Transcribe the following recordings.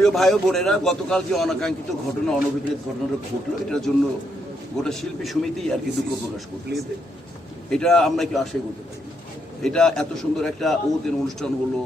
প্রিয় ভাই বোনেরা, গতকাল যে অনাকাঙ্ক্ষিত ঘটনা, অনভিপ্রেত ঘটনাটা ঘটলো, এটার জন্য গোটা শিল্পী সমিতি আর কি দুঃখ প্রকাশ করতেছে এটা আমরা কি আশাই করতে পারি? এটা এত সুন্দর একটা ওদের অনুষ্ঠান হলো,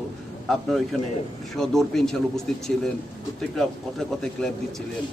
আপনার ওইখানে সদর পেনশাল উপস্থিত ছিলেন, প্রত্যেকটা কথায় কথায় ক্ল্যাপ দিচ্ছিলেন।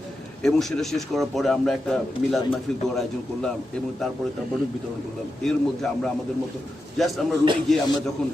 এবং সেটা শেষ করার পরে আমরা একটা মিলাদ মাহফিল দোয়ার আয়োজন করলাম এবং তারপরে তার বড় বিতরণ করলাম। এর মধ্যে আমরা আমাদের মতো জাস্ট আমরা রুমে গিয়ে আমরা যখন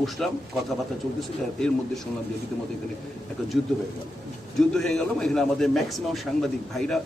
বসলাম, কথাবার্তা চলতেছিল এর মধ্যে শুনলাম যে রীতিমতো এখানে একটা যুদ্ধ হয়ে গেল। যুদ্ধ হয়ে গেল এখানে আমাদের ম্যাক্সিমাম সাংবাদিক ভাইরা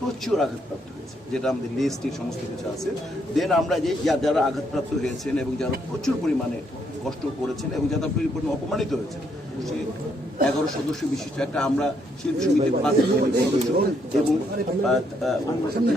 প্রচুর আঘাতপ্রাপ্ত হয়েছে, যেটা আমাদের লিস্টে সমস্ত কিছু আছে। দেন আমরা যে যারা আঘাতপ্রাপ্ত হয়েছেন এবং যারা প্রচুর পরিমাণে কষ্ট করেছেন এবং যারা পরিমাণে অপমানিত হয়েছেন সেই এগারো সদস্য বিশিষ্ট একটা আমরা শিল্পী সমিতির পাঁচ সদস্য এবং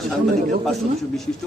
সাংবাদিকদের পাঁচ সদস্য বিশিষ্ট।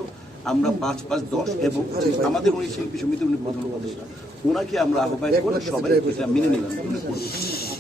আমরা পাঁচ পাঁচ দশ এবং আমাদের উনি শিল্পী সমিতির উনি প্রধান উপদেষ্টা। ওনাকে আমরা আহ্বান করে সবাই মেনে নিলাম।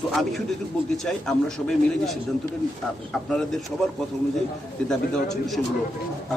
তো আমি শুধু একটু বলতে চাই আমরা সবাই মিলে যে সিদ্ধান্তটা নি- আপ- আপনাদের সবার কথা অনুযায়ী যে দাবি দেওয়া ছিল সেগুলো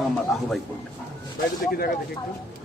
আমার আহ্বান করবেন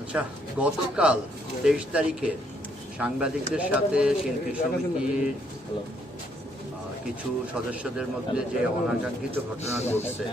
আচ্ছা গতকাল তেইশ তারিখে সাংবাদিকদের সাথে শিল্পী সমিতির আহ, কিছু সদস্যদের মধ্যে যে অনাকাঙ্ক্ষিত ঘটনা ঘটছে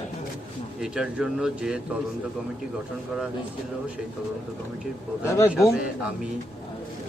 এটার জন্য যে তদন্ত কমিটি গঠন করা হয়েছিল সেই তদন্ত কমিটির প্রধান হিসাবে আমি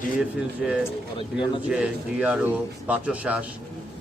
ডিএফইউ যে যে ডিআরও বাচশ্বাস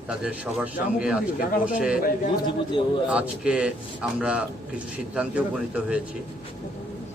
তাদের সবার সঙ্গে আজকে বসে আজকে আমরা কিছু সিদ্ধান্তে উপনীত হয়েছি।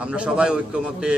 আমরা সবাই ঐক্যমতে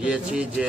গিয়েছি যে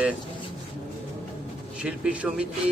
শিল্পী সমিতি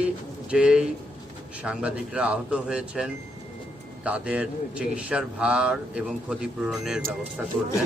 যেই সাংবাদিকরা আহত হয়েছেন তাদের চিকিৎসার ভার এবং ক্ষতিপূরণের ব্যবস্থা করবেন।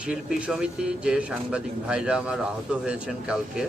শিল্পী সমিতি, যে সাংবাদিক ভাইরা আমার আহত হয়েছেন কালকে,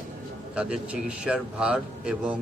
তাদের চিকিৎসার ভার এবং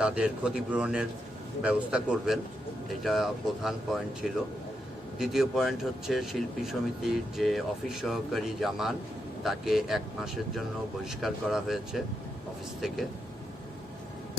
তাদের ক্ষতিপূরণের ব্যবস্থা করবেন, এটা প্রধান পয়েন্ট ছিল। দ্বিতীয় পয়েন্ট হচ্ছে শিল্পী সমিতির যে অফিস সহকারী জামান, তাকে এক মাসের জন্য বহিষ্কার করা হয়েছে অফিস থেকে।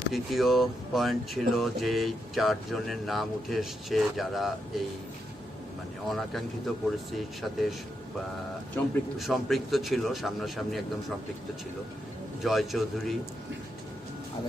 তৃতীয় পয়েন্ট ছিল যে চারজনের নাম উঠে এসছে যারা এই মানে অনাকাঙ্ক্ষিত পরিস্থিতির সাথে সম্পৃক্ত। সম্পৃক্ত ছিল সামনাসামনি একদম সম্পৃক্ত ছিল। জয় চৌধুরী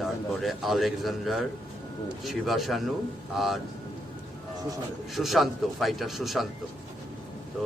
তারপরে আলেকজান্ডার। শিবাশানু আর সুশান্ত ফাইটার সুশান্ত। তো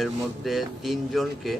এর মধ্যে তিনজনকে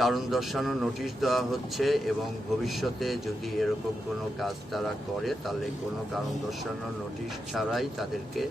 কারণ দর্শানো নোটিশ দেওয়া হচ্ছে এবং ভবিষ্যতে যদি এরকম কোনো কাজ তারা করে তাহলে কোনো কারণ দর্শানো নোটিশ ছাড়াই তাদেরকে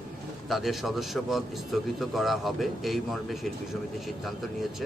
তাদের সদস্যপদ স্থগিত করা হবে। এই মর্মে শিল্পী সমিতি সিদ্ধান্ত নিয়েছে,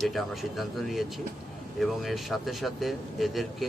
যেটা আমরা সিদ্ধান্ত নিয়েছি। এবং এর সাথে সাথে এদেরকে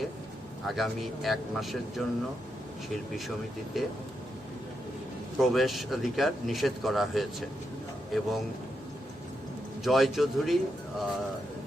আগামী এক মাসের জন্য শিল্পী সমিতিতে প্রবেশ অধিকার নিষেধ করা হয়েছে। এবং জয় চৌধুরী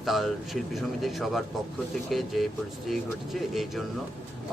তার শিল্পী সমিতির সবার পক্ষ থেকে যে পরিস্থিতি ঘটছে, এই জন্য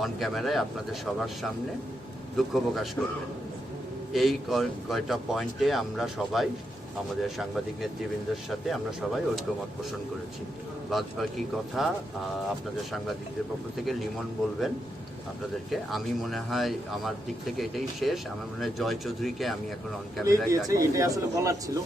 অন ক্যামেরায় আপনাদের সবার সামনে দুঃখ প্রকাশ করবেন। এই কয়- কয়টা পয়েন্টে আমরা সবাই আমাদের সাংবাদিক নেতৃবৃন্দের সাথে আমরা সবাই ঐক্যমত পোষণ করেছি। বাদ বাকি কথা আহ, আপনাদের সাংবাদিকদের পক্ষ থেকে লিমন বলবেন আপনাদেরকে। আমি মনে হয় আমার দিক থেকে এটাই শেষ। আমার মনে হয় জয় চৌধুরীকে আমি এখন অন ক্যামেরায় আসলে বলার ছিল।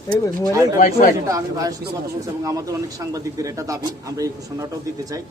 আমি ভাইয়ের সাথে কথা বলছি এবং আমাদের অনেক সাংবাদিকদের এটা দাবি। আমরা এই ঘোষণাটাও দিতে চাই।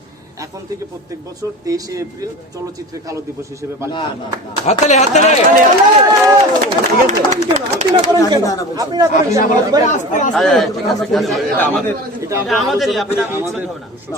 এখন থেকে প্রত্যেক বছর তেইশে এপ্রিল চলচ্চিত্রে কালো দিবস হিসেবে পালিত।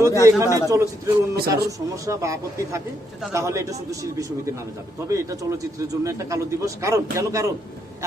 যদি এখানে চলচ্চিত্রের অন্য কারোর সমস্যা বা আপত্তি থাকে তাহলে এটা শুধু শিল্পী সমিতির নামে যাবে। তবে এটা চলচ্চিত্রের জন্য একটা কালো দিবস। কারণ? কেন কারণ?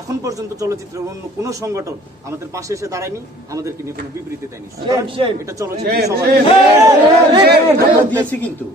এখন পর্যন্ত চলচ্চিত্রের অন্য কোনো সংগঠন আমাদের পাশে এসে দাঁড়ায়নি আমাদেরকে নিয়ে কোনো বিবৃতি দেয়নি। এটা চলচ্চিত্র দিয়েছি কিন্তু।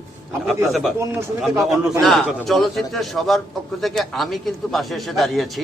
চলচ্চিত্রের সবার পক্ষ থেকে আমি কিন্তু পাশে এসে দাঁড়িয়েছি।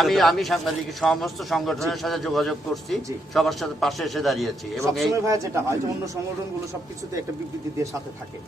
আমি আমি সাংবাদিক সমস্ত সংগঠনের সাথে যোগাযোগ করছি। সবার সাথে পাশে এসে দাঁড়িয়েছি এবং এই ভাই যেটা হয় যে অন্য সংগঠনগুলো সবকিছুতে একটা বিবৃতি দিয়ে সাথে থাকে।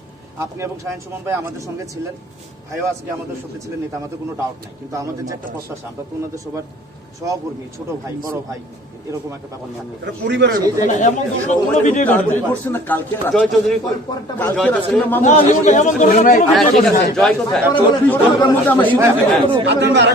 আপনি এবং শাহিন সুমন ভাই আমাদের সঙ্গে ছিলেন। ভাইও আজকে আমাদের সঙ্গে ছিলেন এটা আমাদের কোনো ডাউট নাই। কিন্তু আমাদের যে একটা প্রত্যাশা আমরা তো ওনাদের সবার সহকর্মী ছোট ভাই বড় ভাই এরকম একটা ব্যাপার থাকে। পরিবারের এমন কোনো ভিডিও করছে না কালকে আর আজকে। জয় চৌধুরী কালকে রাত্রে না মামুন?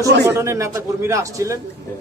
সংগঠনের নেতা কর্মীরা আসছিলেন।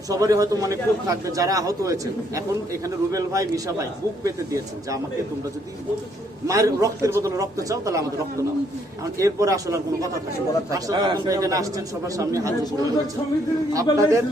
সবারই হয়তো মানে খুব থাকবে যারা আহত হয়েছেন। এখন এখানে রুবেল ভাই মিশা ভাই বুক পেতে দিয়েছেন যে আমাকে তোমরা যদি মায়ের রক্তের বদলে রক্ত চাও তাহলে আমাদের রক্ত নাও এখন এরপরে আসলে আর কোনো কথা থাকে আসলে এখানে আসছেন সবার সামনে হাত করে আপনাদের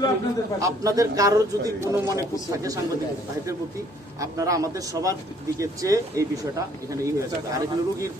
আপনাদের কারোর যদি কোনো মনে খুব থাকে সাংবাদিক ভাইদের প্রতি, আপনারা আমাদের সবার দিকে চেয়ে এই বিষয়টা এখানে ই হয়ে যাবে। আর এখানে রুগীর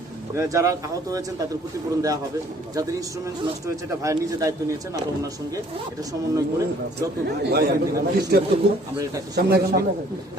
যারা আহত হয়েছেন তাদের ক্ষতিপূরণ দেওয়া হবে। যাদের ইনস্ট্রুমেন্ট নষ্ট হয়েছে এটা ভাইয়ের নিজে দায়িত্ব নিয়েছেন আমরা ওনার সঙ্গে এটা সমন্বয় করে যত আমরা এটা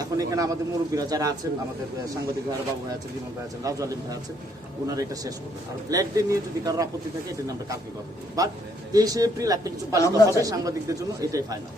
এখন এখানে। আমাদের মুরব্বীরা যারা আছেন আমাদের সাংবাদিক ভাইয়ের বাবু ভাই আছেন লিমন ভাই আছেন রাজু আলিম ভাই আছেন ওনারা এটা শেষ করবেন আর ব্ল্যাক ডে নিয়ে যদি কারোর আপত্তি থাকে এটা আমরা কালকে পাবো। বাট তেইশে এপ্রিল একটা কিছু পালিত হবে সাংবাদিকদের জন্য এটাই ফাইনাল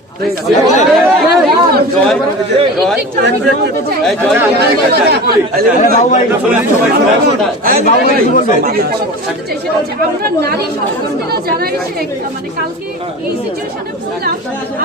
আমরা নারী সংগঠনেরা যারা এসে মানে কালকে এই সিচুয়েশনে পড়লাম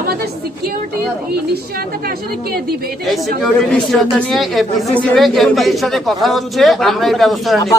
আমাদের সিকিউরিটির এই নিশ্চয়তাটা আসলে কে দিবে এটা এই সিকিউরিটি নিশ্চয়তা নিয়ে এপিসি দিবে এমপির সাথে কথা হচ্ছে আমরা এই ব্যবস্থাটা নিব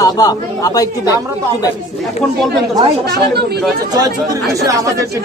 এখন বলবেন তো জয় চৌধুরীর বিষয়ে আমাদের যে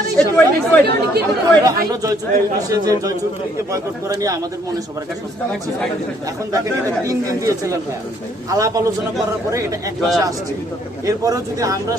আমরা আমরা জয় চৌধুরীর বিষয়ে যে জয় চৌধুরীকে বয়কট করে নিয়ে আমাদের মনে সবার কাছে এখন দেখেন এটা তিন দিন দিয়েছিলেন। আলাপ আলোচনা করার পরে এটা এক মাসে আসছে। এরপরেও যদি আমরা